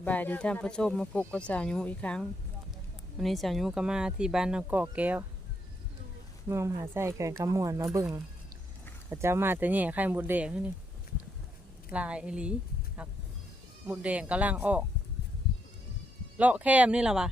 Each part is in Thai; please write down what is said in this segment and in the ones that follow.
สบายดีท่านผู้ชมมาพบกับสาวยูอีกครั้ง วันนี้สาวยูก็มาที่บ้านนกอกแก้วเมืองมหาไส้แขวงคำมวนมาเบิ่งพระเจ้ามาแต่แหน่ไข่หมดแดงนี่นี่ลายไอหลีครับหมดแดงกำลังออกเลาะแคมนี่ละวะ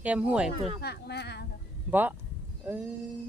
แคมห่วยเพื่อผักมาครับเบาะเออ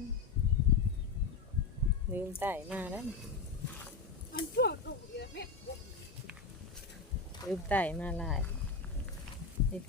ลืมไต่มาแล้วนี่ ลืมไต่มาหลาย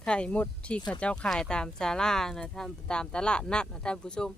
ไข่มดที่เขาเจ้าขายตามซาลานะท่านตามตลาดนัดนะท่านผู้ชม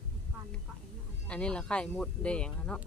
อันนี้ละไข่มดแดงอะเนาะ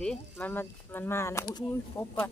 ดิมันมันมันมาแล้วอุ้ยอุ้ยพบก่อน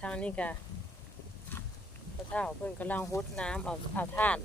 ทางนี้กะพระเจ้าเพิ่นกำลังฮดน้ำเอาเอาท่าน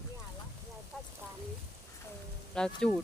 เราจูด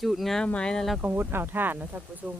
จูดง้าไม้แล้วเราก็ฮดเอาท่านนะท่านผู้ชม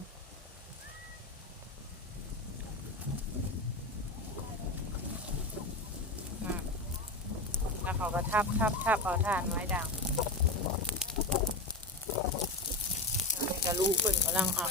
อืมแล้ว เขาก็ทับทับทับเอาทานไม้ดังอันนี้ก็ลูกเพิ่นกำลังเอัด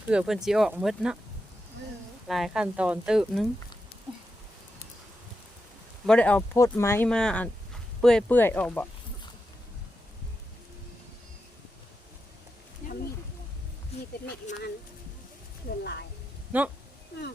เพื่อเพิ่นสิออกหมดนะหลายขั้นตอนติบหนึงบ่ได้เอาพดไม้มาเปื่อยเปื่อยๆออกบ่ ทำมีดมีเป็นเม็ดมันเดินลาย เนาะ อืม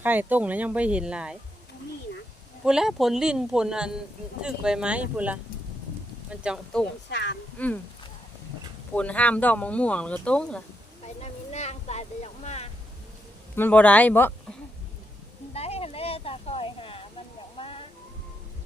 ไข่ ต้งแล้วยังบ่เห็นหลายแล้วมีนะพูนละผลลิ้นผลอันถึกใบไม้พูนละมันจังต้งเป็นชามอืมผลห้ามดอกมะม่วงแล้วก็ต้งล่ะไปนั่นมีนางตายแต่ยังมามันบ่ได้บ่ได้เลยตาคอยหา มันยังมา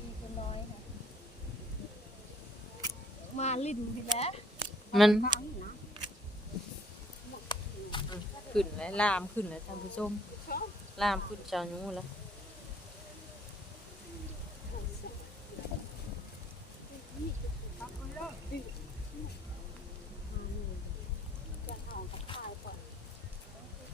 อีกน้อยค่ะมาลิ้นพี่แล้วมันฟังนะ ขึ้นแล้วลามขึ้นแล้วท่านผู้ชม ล่ามพูดจางูแล้ว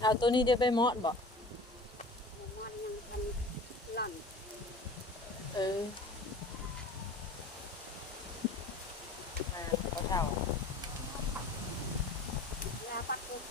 เอาตัวนี้เดี๋ยวไปมอดบอกยังมันหล่อน เออมาเขาเท่า แล้วปักกุ๊ก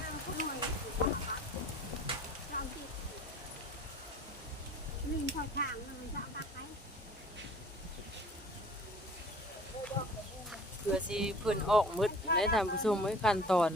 นั่งข้างบนจอมที่ลิงเข้าทางมันจะเอาปักไป เพื่อ สิเพิ่นออกหมดได้ท่านผู้ชมไว้ขั้นตอน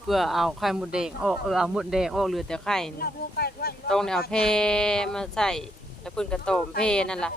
เพื่อเอาไข่มดแดงออกเออเอาหมดแดงออกเหลือแต่ไข่นี่ต้องเอาแพรมาใส่แล้วเพิ่นก็ต้มแพรนั่นล่ะ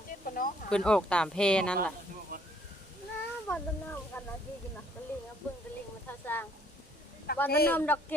เพิ่นออกตามแพรนั่นล่ะน้าบอลต้นน้ำกันนะที่กินนักตะลิงเอาพึ่งตะลิงมาท่าสร้างบอลต้นน้ำดอกเก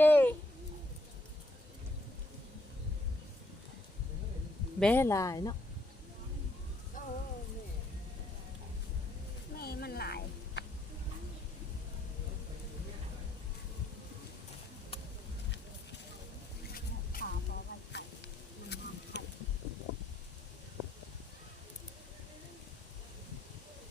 แบ้หลายเนาะ แม่มันหลาย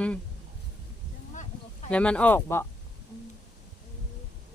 อืมแล้วมันออกบ่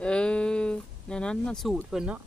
เออในนั้นมันสูตรเพิ่นเนาะ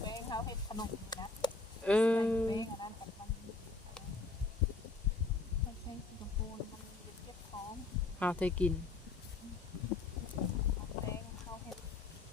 แกงเขาเห็ดขนมนะเออแกงอันนั้นแต่มันไม่ใช่สิงคโปร์มันเก็บของเอาไปกินแกงเขาเห็ด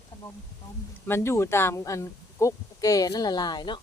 ขนมต้มมันอยู่ตามอันกุ๊กแกนั่นละลายเนาะ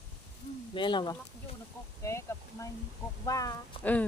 แม่นเราวะมั กอยู่ในกกแกกับไม่กกว่าเออ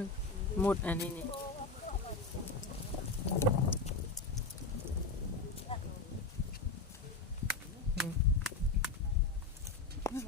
หมดอันนี้นี่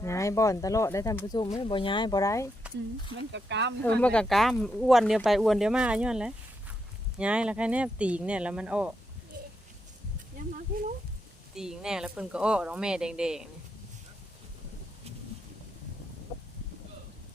ย้ายบ่อนตลอดได้ท่านผู้ชมเอ้ยบ่ย้ายบ่ได้มันกะกามเออมันก็กามอ้วนเดียวไปอ้วนเดียวมาย้อนแหล้วย้ายแล้วแค่แนบตีงเนี่ยแล้วมันออกยังมาพี่ลูกตีงแน่แล้วเพิ่นก็ออกน้องแม่แดงๆนี่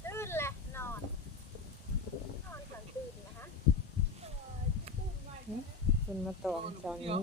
ตื่นแหละนอน นอนก่อนตื่นนะฮะ เพิ่นมาต่อตอนนี้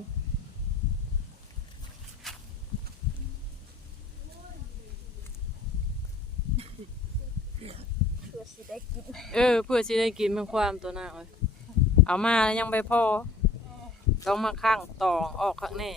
เพื่อสิได้กินเออ เพื่อสิได้กินมันความตัวหน้าเอ้ยเอามาแล้วยังไปพอต้องมาข้างตองออกข้างแน่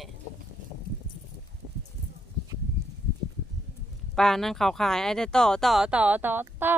ปลานั่นเขาขายไอ้แต่ต่อต่อต่อต่อต่อ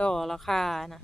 ต่อราคานะ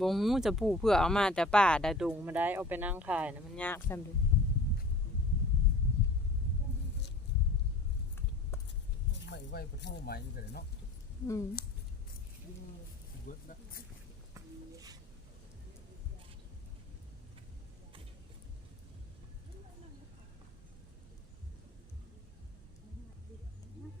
บงจะผูกเพื่อเอามาแต่ป่าแต่ดุงมาได้เอาไปนั่งขายนะมันยากซ้ำเลยไม่ไหวไปเท่าไหมกันเลยเนาะอืม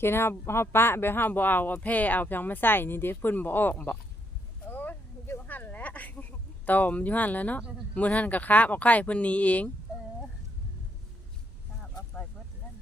เบิดละเขียนห้าห้าปะไปห้าบ่เอาเอาแพร่เอาเพียงมาใส่นี่เด็กพุ่นบ่ออกบ่โอ้ยอยู่หันแล้วตอมอยู่หันแล้วเนาะมือหันกับคาบเอาไข่เพิ่นหนี้เอง เออครับเอาไปเบิดแล้ว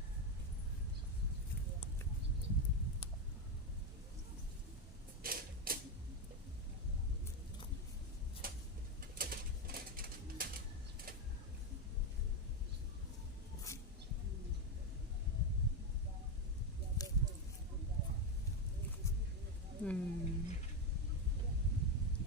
อืม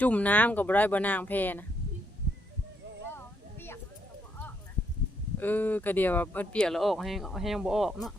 จุ่มน้ำกับบ่ได้บ่นางแพนะเปียกเอาบ่ออกนะเออกระเดียวว่ามันเปียกแล้วออกแห้งแห้งบ่ออกเนาะ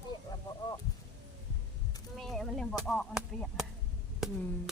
เปียกแล้วบ่ออกแม่มันยังบ่ออกมันเปียกอืม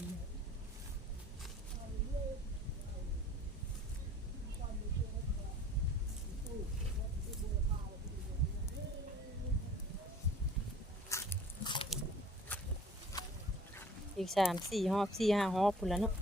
อีกสามสี่หอบสี่ห้าหอบพุ่นแล้วเนาะ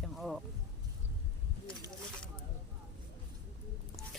จังออก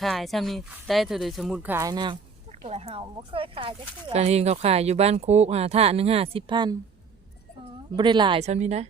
ขายซ้ำนี้ได้เท่าเดยสมุดขายนางจักละเฮาบ่เคยขายจักเทื่อการเห็นเขาขายอยู่บ้านโคกหาถาดหนึ่งห้าสิบพันอืมบริหลายซ้ำนี้ได้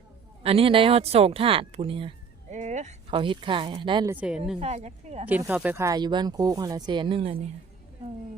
อันนี้ได้ฮอดสองถาดผู้เนี่ยเออเขาเฮ็ดขายได้ละแสนหนึ่งขายจักเทื่อกินเขาไปขายอยู่บ้านโคกหั้นละแสนหนึ่งเลยเนี่ยอืม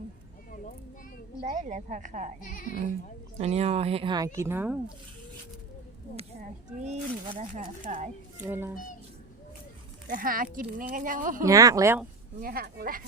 ได้แหละถ้าขายอืมอันนี้เอาให้หากินเนาะหากินบ่ได้หาขายเวลาจะหากินนี่ก็ยังยากแล้ว ยากแล้ว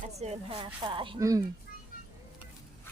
อาเชิญหาขายอืม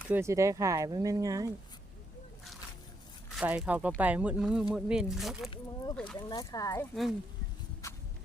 เพื่อสิได้ขายมันไม่นง่าย ไปเขาก็ไปมืดมือมืดเว้นเด้อพุดมือผืจังได้ขายอืม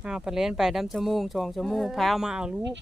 เอาไปเล่นไปดำชั่วโมงสองชั่วโมงเออพาเอามาเอาลูก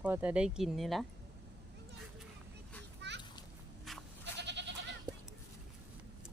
พอจะได้กินนี่ละ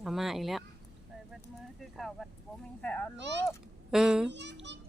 เอามาอีกแล้วไปเบัดมือคือเขาบัดบ่มีใครเอาลูกเออ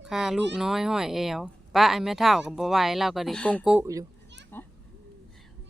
ค่าลูกน้อยห้อยแอวป้าไอ้แม่เท่ากับบัวไหวเราก็ไดีกงกุอยู่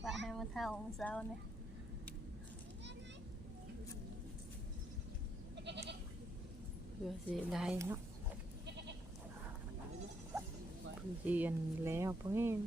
ปะให้มันเท่ามันเศร้าเนี่ยเพื่อสิได้เนาะเพื่อสิอันแล้วพอแห้ง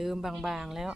ลืมบางๆแล้ว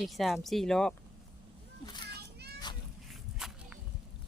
อีกสามสี่รอบ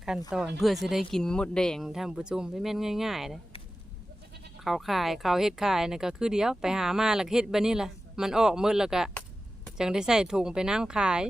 ขั้นตอนเพื่อจะได้กินมดแดงท่านผู้ชมไม่แม่นง่ายๆเลยเขาขายเขาเฮ็ดขายนะก็คือเดียวไปหามาแล้วเฮ็ดแบบนี้แหละมันออกมืดแล้วก็ จังได้ใส่ถุงไปนั่งขาย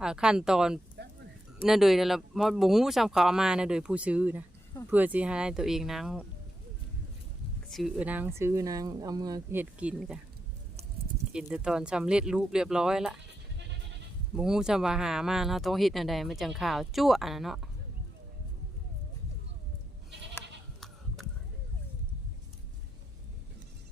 อ่าขั้นตอนนั่นโดยนั่นละมอดบุ้งจำเขาเอามานะโดยผู้ซื้อนะเพื่อที่ให้ตัวเองนั่งซื้อนางซื้อนางเอามือเฮ็ดกินจ้ะกินแต่ตอนสำเร็จรูปเรียบร้อยละบุ้งจำว่าหามาเราต้องเฮ็ดอะไรมาจังข่าวจั่วนะเนาะ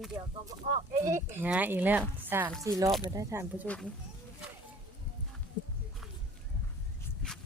อลเดียวก็บ่ออกอีกง่ายอีกแล้วสามสี่รอบไปได้ทานผู้ชมนี่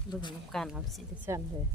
เบิ่งน้ำกันเอาสิจักซั่นเลย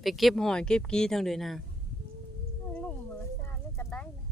ไปเก็บหอยเก็บกี้ทั้งเดือนนะลุ่มมือซานี่ก็ได้นะ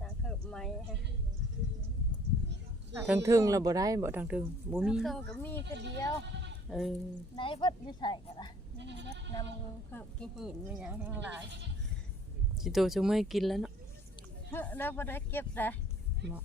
ต่างเหิบไหมฮะทั้งทึงเราบ่ได้บ่ทั้งทึงบ่มี เครื่องก็มีแค่เดียว เออในเบิดอยู่ใส่กันละนี่เบิดนำเหิบกี่หินมีหยังแห้งหลายสิโตซุมื้อกินแล้วเนาะเฮ้อแล้วบ่ได้เก็บได้เนาะ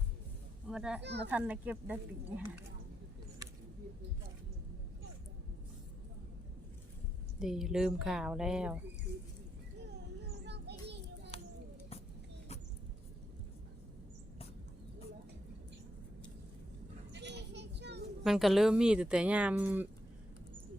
บ่ได้บ่ทันได้เก็บได้ปีนี้ฮะดีลืมข่าวแล้วมันก็เริ่มมีแต่แต่ยาม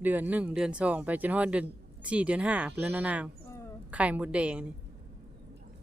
เดือนหนึ่งเดือนสองไปจนฮอดเดือนสี่เดือนห้าไปแล้วเนาะนางอืมไข่หมดแดงนี่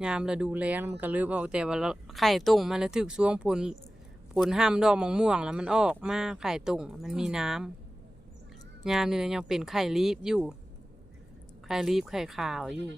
ยามเราดูแลงมันก็เริ่มออกแต่ว่าเราไข่ตุ่งมันแล้วถึกช่วงผลผลห้ามดอกมะม่วง แล้วมันออกมาไข่ตุ่งมันมีน้ำยามนี่ยังเป็นไข่รีบอยู่ ไข่รีบไข่ขาวอยู่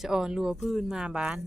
จะอ่อนรัวพื้นมาบาน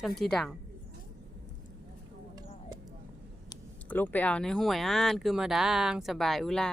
จำทีดังลูกไปเอาในห้วยอ่านคือมาดังสบายอุลา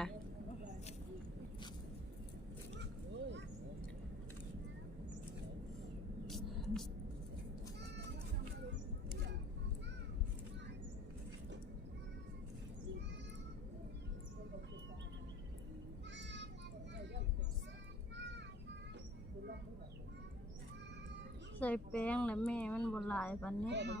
แป้งแล้วแม่มันบ่หลายปานนี้เนาะ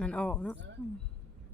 มันออกเนาะอืม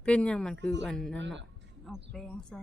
เป็นหยังมันคืออันนั้นเนาะเอาแป้งใส่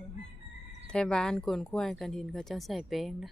ไทยบ้านกวนข้วยกันทินเขาเจ้าใส่แป้งนะ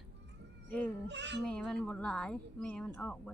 เออแม่มันบ่หลาย แม่มันออกบ่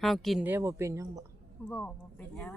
เฮากินได้บ่เป็นหยังบ่บ่บ่เป็นหยัง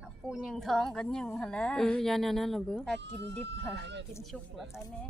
ถ้าปูยังท้องกันยังหั่นแหละเออยาแนวนั้นล่ะเบ้อถ้ากินดิบค่ะกินชุกแล้วใครแน่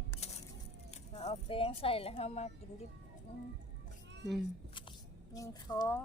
เอาแป้งใส่แล้วเฮามากินดิบอืมอืม ยังท้อง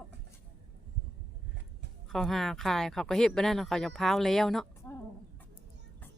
เขาหาขายเขาก็เฮ็ดบ่ได้เนาะเขาจะพร้าวแล้วเนาะอืม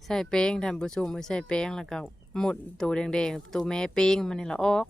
ใส่แป้งท่านผู้ชมบ่ใส่แป้งแล้วก็หมดตัวแดงๆตัวแม่แป้งมันนี่ละออก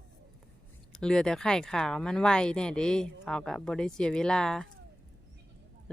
เหลือแต่ไข่ขาวมันไวแน่เด้เขาก็บ่ได้เสียเวลา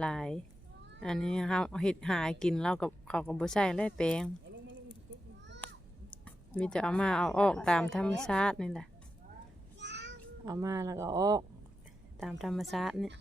หลาย อันนี้เฮาเฮ็ดหากินแล้วก็เขาก็บ่ใส่เลยแป้งมีแต่เอามาเอาออกตามธรรมชาตินี่แหละเอามาแล้วก็ออก ตามธรรมชาติเนี่ย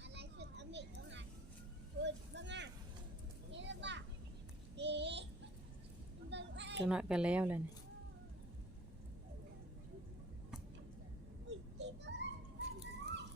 จังหน่อยก็แล้วเลยนี่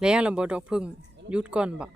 แล้วเราบดอกพึ่งหยุดก่อนบ่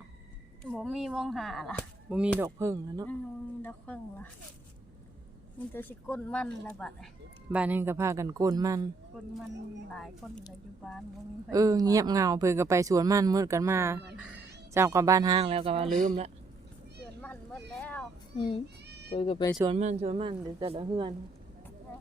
บ่มีมองหาล่ะบ่มีดอกพึ่งแล้วเนาะอืมมีดอกเพิ่งล่ะ มันจะสิก้นมันแล้วบัดนี้บ้านนี้ก็พากันโกนมัน ก้นมันหลายคนเลยอยู่บ้านบ่มีไผเออเงียบเหงาเพิ่นก็ไปสวนมันมืดกันมามันเจ้ากับบ้านห้างแล้วก็ว่าลืมละเกินมันหมดแล้วอืมเพิ่นก็ไปสวนมันสวนมันเดี๋ยวจะละเฮือน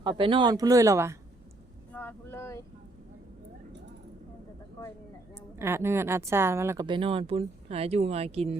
เขาไปนอนพุ่นเลยแล้ววะนอนพุ่นเลยแต่ตะก้อยนี่แหละยังอาดเฮือนอัดซาแล้วก็ไปนอนพุ่นหาอยู่หากิน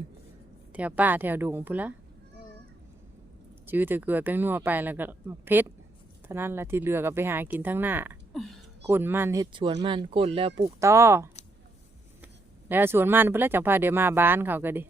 แถวป่าแถวดงพุ่นละอืม ชื่อแต่เกลือแป้งนัวไปแล้วก็เพชรเท่านั้นละที่เหลือก็ไปหากินทั้งหน้าก้นมันเฮ็ดสวนมันก้นแล้วปลูกต่อแล้วสวนมันเพื่อจังพาเดี๋ยวมาบ้านเขาก็ดิ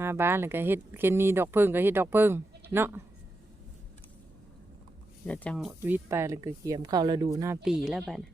มาบ้านแล้วก็เฮ็ดเข็นมีดอกพิ่งก็เฮ็ดดอกพิ่งเนาะแล้วจังวิทย์ไปแล้วก็เกี่ยมเข้าฤดูหน้าปีแล้วไปนะ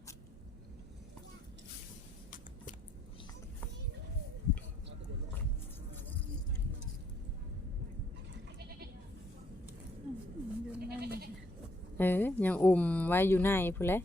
เออ ยังอุ่มไว้อยู่ในพุ่นแหละ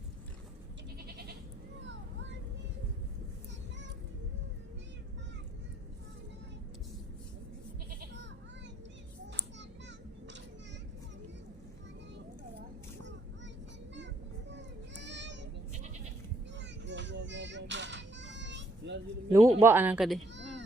รู้บ่อันนั้นก็ดิอืม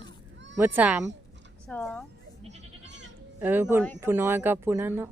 หมดสาม สอง เออผู้ผู้น้อยกับผู้นั้นเนาะ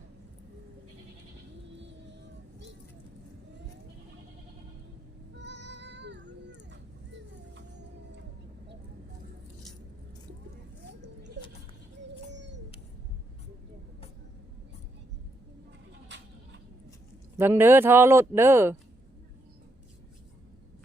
บังเด้อทอรถเด้อ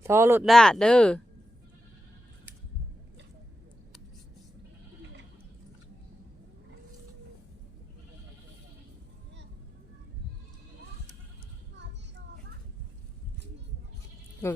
ทอรถดาดเด้อ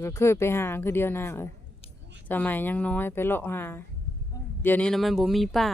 ก็เคยไปหาคือเดียวนางเอ้ยสมัยยังน้อยไปเลาะหา เดี๋ยวนี้นะมันบ่มีป้า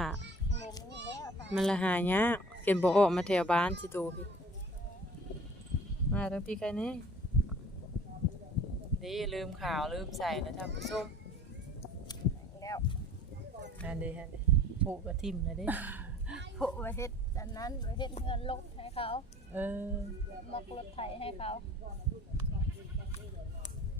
มันละหายากเขียนบอกออกมาแถวบ้านสิโตพี่ มาตั้งพี่ใครนี่นี่ลืมข่าวลืมใส่แล้วท่านผู้ชมแล้วอันเดีอันเดีผูกกระทิมนะเด้โผล่ไปเฮ็ดอันนั้นไปเฮ็ดเงินลบให้เขาเออ มอกรถไถให้เขา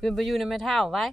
ขึ้นไปอยู่ในแม่เท่าไว้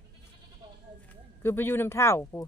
ขึ้นไปอยู่น้ำเท่ากู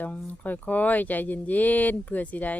ต้องค่อยๆ ใจเย็นๆ เพื่อสิได้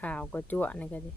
ข่าวก็จั่วนี่ก็ดิ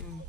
อืม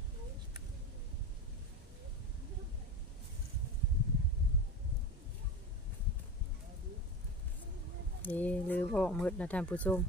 เด้ลืมออกมืดนะท่านผู้ชม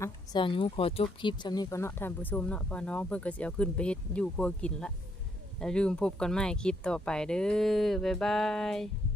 อะสาวนูขอจบคลิปสำนี้ก่อนเนาะท่านผู้ชมเนาะเพอน้องเพิ่นก็สิเอาขึ้นไปเฮ็ดอยู่ครัวกินละ แล้วลืมพบกันใหม่คลิปต่อไปเด้อบ๊ายบาย